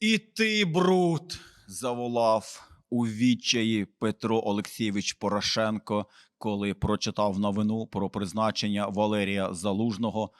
І ти, брут, заволав у відчаї Петро Олексійович Порошенко, коли прочитав новину про призначення Валерія Залужного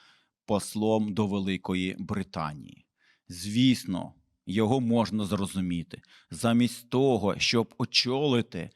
послом до Великої Британії. Звісно, його можна зрозуміти. Замість того, щоб очолити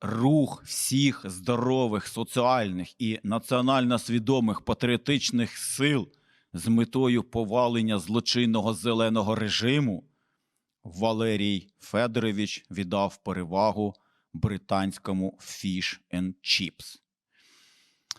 рух всіх здорових соціальних і національно свідомих патріотичних сил з метою повалення злочинного зеленого режиму, Валерій Федорович віддав перевагу британському Fish and Chips.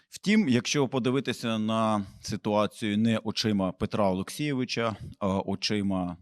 Втім, якщо подивитися на ситуацію не очима Петра Олексійовича, а очима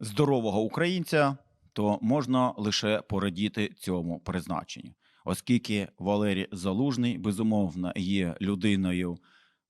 здорового українця, то можна лише порадіти цьому призначенню, оскільки Валерій Залужний, безумовно, є людиною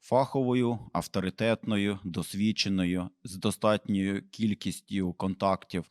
фаховою, авторитетною, досвідченою, з достатньою кількістю контактів,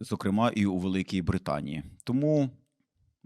зокрема і у Великій Британії. Тому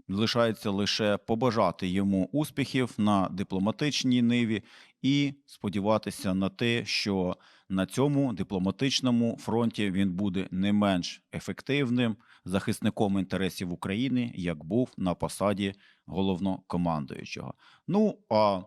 лишається лише побажати йому успіхів на дипломатичній ниві і сподіватися на те, що на цьому дипломатичному фронті він буде не менш ефективним захисником інтересів України, як був на посаді головнокомандуючого. Ну а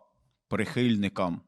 прихильникам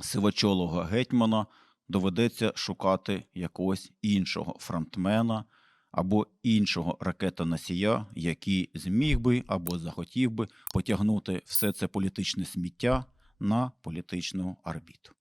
сивочолого гетьмана доведеться шукати якогось іншого фронтмена або іншого ракетоносія, який зміг би або захотів би потягнути все це політичне сміття на політичну орбіту.